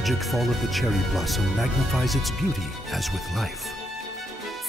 magic fall of the cherry blossom magnifies its beauty as with life.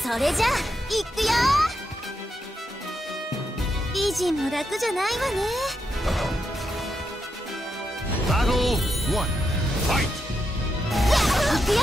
それじゃいくよ維持も楽じゃないわね Battle 1 Fight! いくよ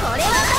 これは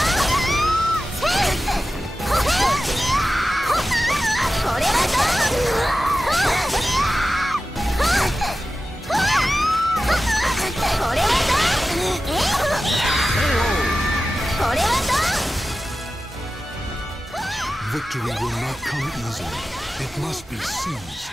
victory will not come easily. It must be seized.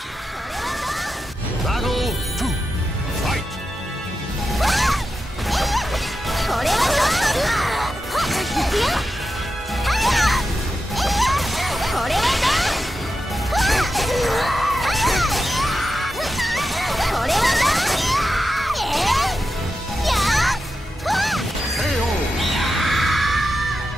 Battle 2. Fight! Ah!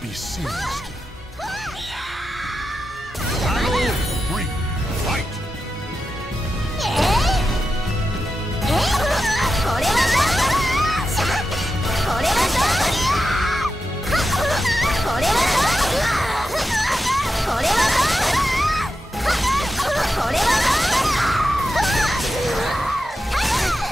be seized.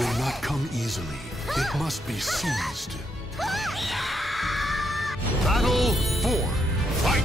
will not come easily. It must be seized. Battle 4. Fight!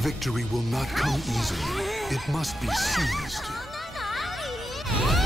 Victory will not come easily. It must be seized.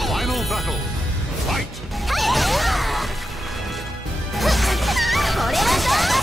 Final battle!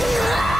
Yeah!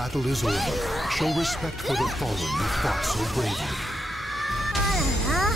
battle is over, show respect for the fallen you fought so bravely. Uh-huh.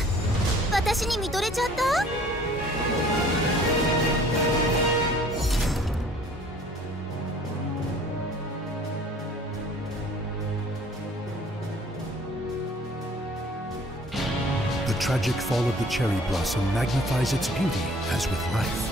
The tragic fall of the cherry blossom magnifies its beauty as with life.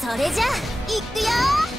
それじゃ、いくよ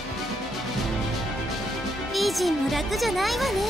人も楽じゃないわね。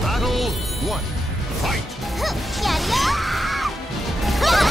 バトル1ファイトやるよこれよ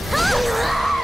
これ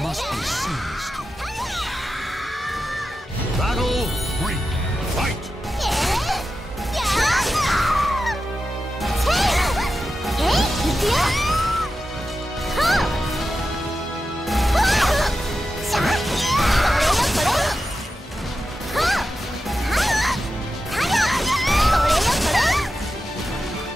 must be seized. Battle!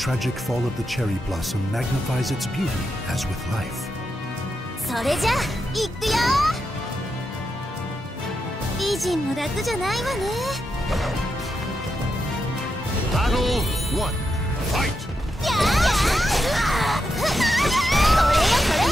tragic fall of the cherry blossom magnifies its beauty as with life. Battle 1 Fight! やあこれよこれ!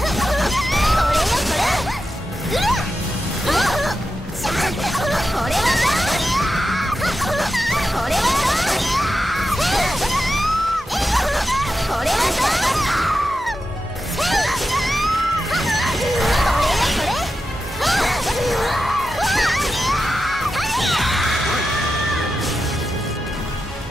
これよこれ!くら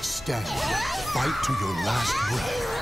Stand. Fight to your last breath.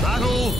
Battle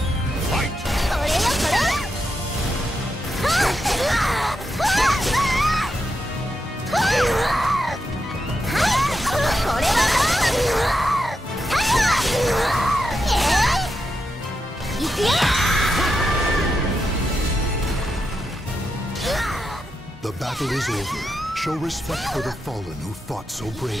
over. Show respect for the fallen who fought so bravely.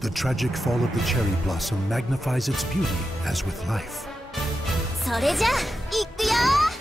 The tragic fall of the cherry blossom magnifies its beauty as with life. それじゃ、いくよ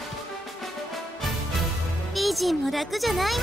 イジも楽じゃないわね。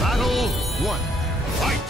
バトル1ファイト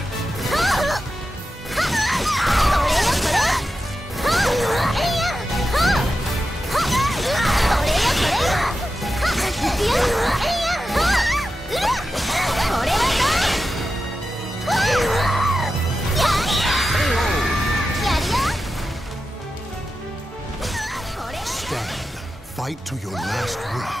fight to your last breath.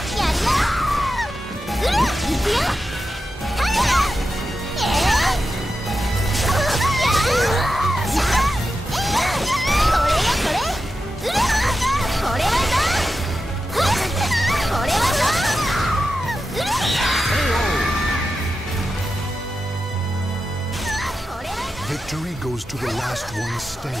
goes to the last one standing.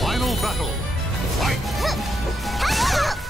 Final battle. Fight!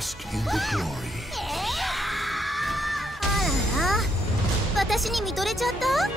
bask in the glory. あらら、私に見とれちゃった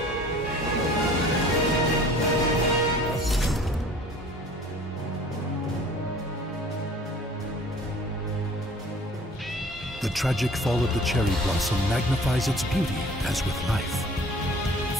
？The tragic fall of the cherry blossom magnifies its beauty as with life.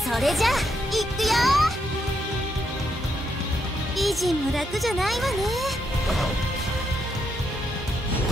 それじゃ、いくよ美人も楽じゃないわね。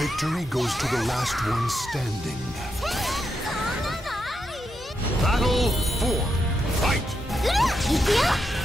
Victory goes to the last one standing. Battle 4. Fight!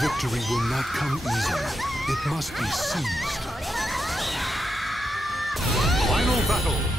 Victory will not come easily. It must be seized. Final battle.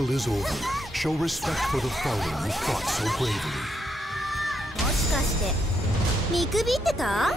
battle is over. Show respect for the fallen who fought so bravely. もしかして見くびってた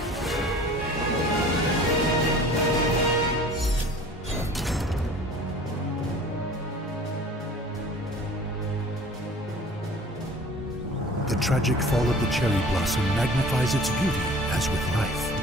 The tragic fall of the cherry blossom magnifies its beauty as with life.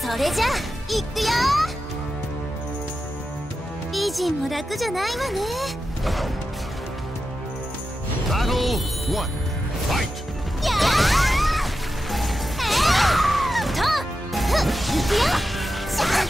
それじゃ行くよ美人も楽じゃないわね Battle 1. Fight!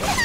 や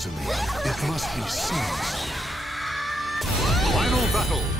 Easily. It must be seized. Final battle.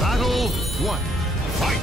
Battle one. Fight.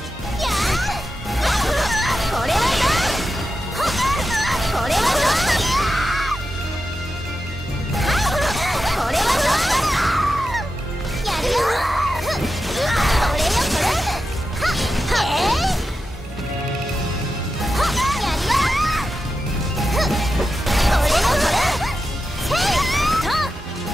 これはどう？これはどう？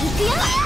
行くよ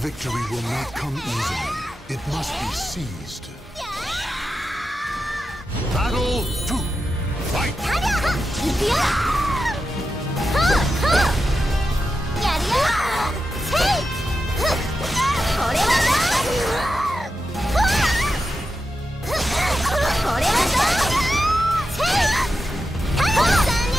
Victory will not come easily. It must be seized. Battle 2. Fight!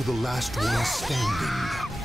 To the last one standing.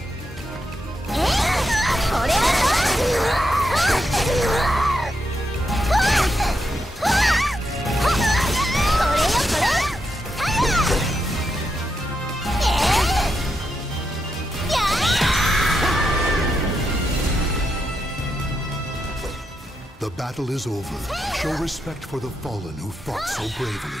The battle is over. Show respect for the fallen who fought so bravely.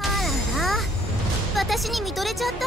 あらら私に見とれちゃった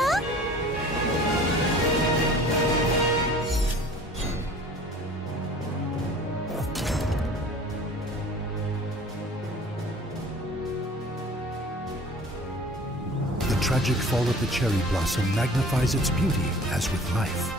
The tragic fall of the cherry blossom magnifies its beauty as with life.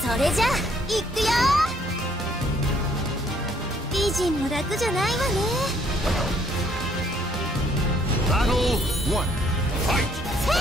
それじゃ行くよ美 人も楽じゃないわね。Battle one. Fight. せい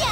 や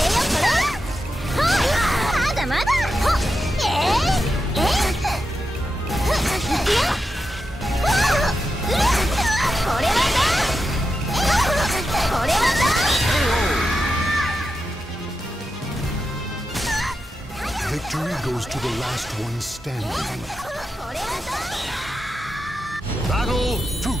goes to the last one standing. Battle 2!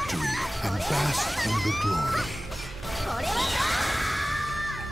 victory and bask in the glory. これは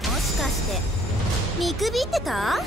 どうもしかして見くびってた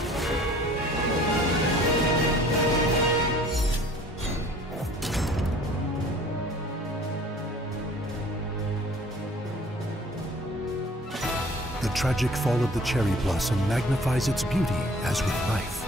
The tragic fall of the cherry blossom magnifies its beauty as with life.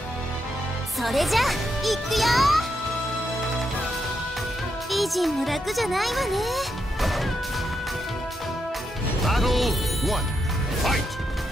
それじゃ行くよ 美人も楽じゃないわね Battle one. Fight.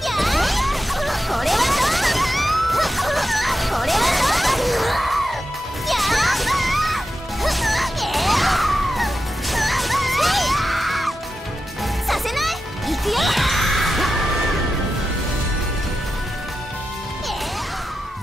やーこれはどうこれはどうやーえーさせない行くよ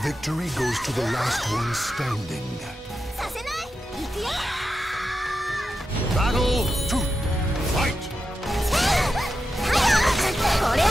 Victory goes to the last one standing. させない行くよ Battle two. Fight. これ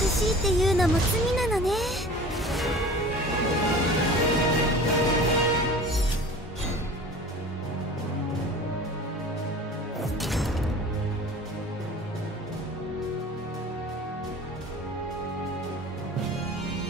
美しいっていうのも罪なのね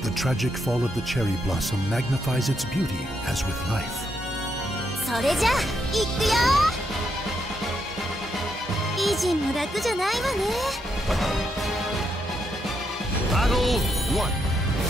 The tragic fall of the cherry blossom magnifies its beauty as with life. それじゃ行くよ イジンも楽じゃないわね。バトルフ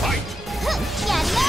ァイトやった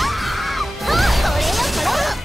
これよこれよ。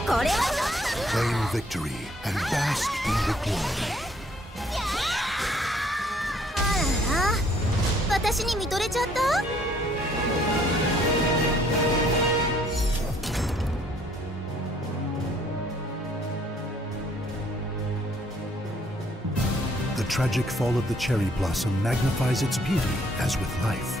The tragic fall of the cherry blossom magnifies its beauty as with life.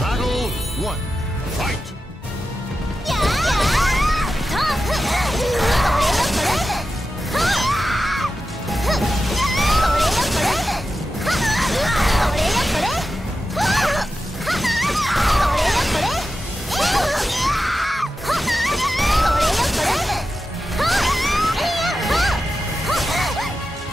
Battle 1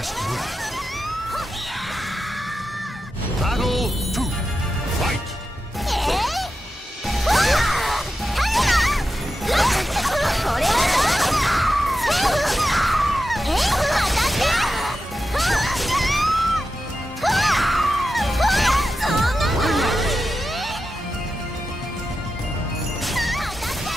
last breath. Battle 2. Fight!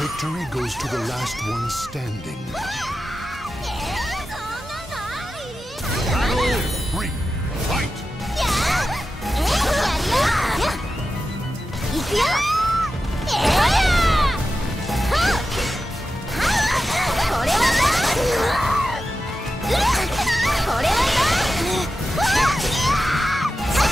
Victory goes to the last one standing.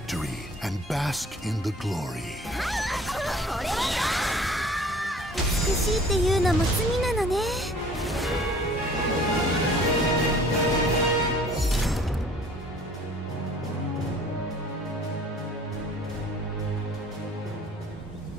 victory and bask in the glory.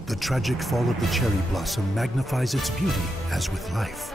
The tragic fall of the cherry blossom magnifies its beauty as with life.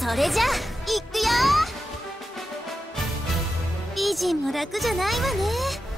それじゃ、いくよ美人も楽じゃないわね。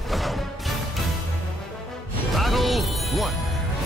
Battle one.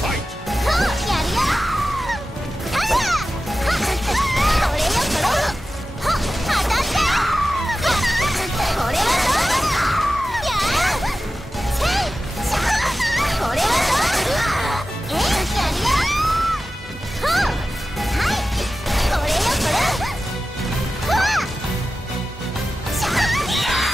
Fight!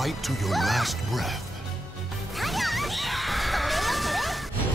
fight to your last breath.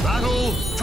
Battle!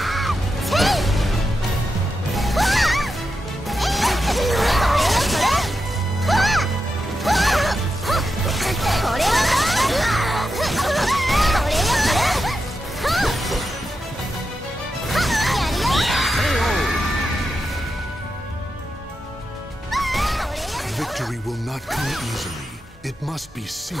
not come easily. It must be seized.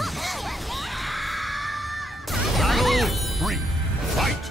Battle three. Fight!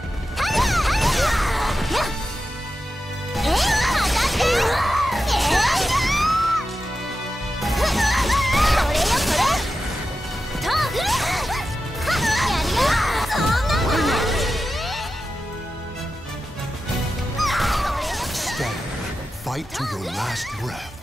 Fight to your last breath.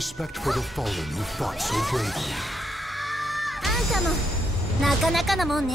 Respect for the fallen who fought so bravely. あんたもなかなかなもんね